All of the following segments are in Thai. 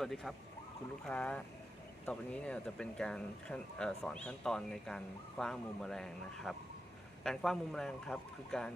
วัสดีครับ คุณลูกค้า ต่อไปนี้เนี่ยจะเป็นการออสอนขั้นตอนในการคว้างมุมแมลงนะครับ การคว้างมุมแมลงครับ คือการ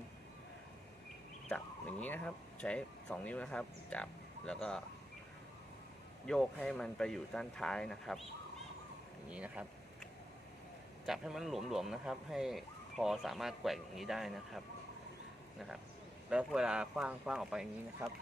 จับอย่างนี้นะครับ ใช้ 2 นิ้วนะครับ จับแล้วก็ โยกให้มันไปอยู่ด้านท้ายนะครับ อย่างนี้นะครับ จับให้มันหลวมๆนะครับ ให้พอสามารถแกว่งอย่างนี้ได้นะครับนะครับ แล้วเวลาคว้างคว้างออกไปอย่างนี้นะครับ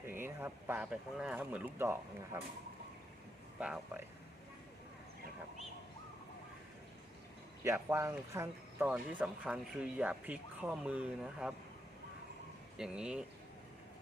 อย่างนี้นะครับปลาไปข้างหน้าครับเหมือนลูกดอกนะครับปลาออกไปนะครับ อย่าคว้างขั้นตอนที่สำคัญคืออย่าพลิกข้อมือนะครับ อย่างนี้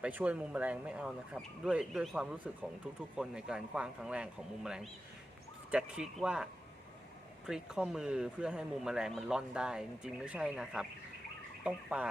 ไปช่วยมุมแมลงไม่เอานะครับ ด้วยด้วยความรู้สึกของทุกๆ คนในการคว้างครั้งแรกของมุมแมลง จะคิดว่าพลิกข้อมือเพื่อให้มุมแมลงมันล่อนได้ จริงๆไม่ใช่นะครับ ต้องปา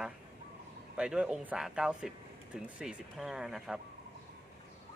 ไปด้วยองศา 90 ถึง 45 นะครับ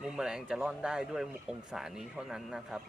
มุมแมลงจะล่อนได้ด้วยองศานี้เท่านั้นนะครับ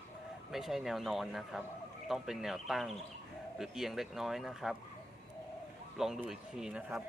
ไม่ใช่แนวนอนนะครับ ต้องเป็นแนวตั้งหรือเอียงเล็กน้อยนะครับ ลองดูอีกทีนะครับ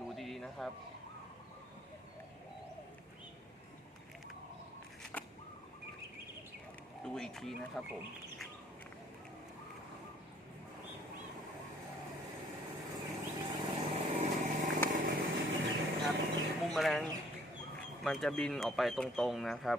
ดูดีๆนะครับดูอีกทีนะครับผม ครับมุมแมลงมันจะบินออกไปตรงๆนะครับ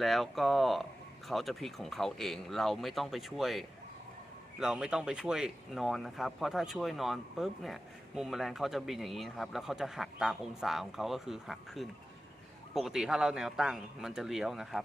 แล้วก็เขาจะพลิกของเขาเอง เราไม่ต้องไปช่วย เราไม่ต้องไปช่วยนอนนะครับ เพราะถ้าช่วยนอนปุ๊บเนี่ย มุมแมลงเขาจะบินอย่างนี้นะครับ แล้วเขาจะหักตามองศาของเขาก็คือหักขึ้น ปกติถ้าเราแนวตั้งมันจะเลี้ยวนะครับ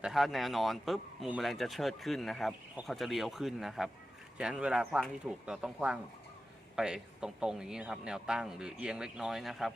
แต่ถ้าแนวนอนปุ๊บมุมแมลงจะเชิดขึ้นนะครับ เพราะเขาจะเลี้ยวขึ้นนะครับ ฉะนั้นเวลาคว้างที่ถูกเราต้องคว้าง ไปตรงๆอย่างนี้นะครับ แนวตั้งหรือเอียงเล็กน้อยนะครับ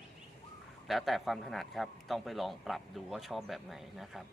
แล้วแต่ความถนัดครับต้องไปลองปรับดูว่าชอบแบบไหนนะครับ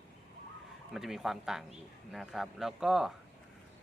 มันจะมีความต่างอยู่นะครับ แล้วก็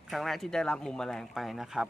ครั้งแรกที่ได้รับมุมแมลงไปนะครับ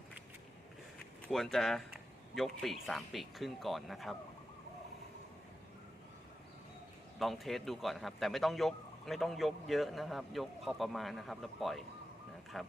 ควรจะยกปีกสามปีกขึ้นก่อนนะครับ ลองเทสดูก่อนนครับ แต่ไม่ต้องยกไม่ต้องยกเยอะนะครับ ยกพอประมาณนะครับแล้วปล่อยนะครับ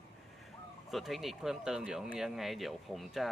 ส่วนเทคนิคเพิ่มเติมเดี๋ยวยังไง เดี๋ยวผมจะ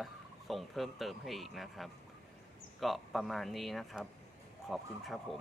ส่งเพิ่มเติมให้อีกนะครับ ก็ประมาณนี้นะครับ ขอบคุณครับผม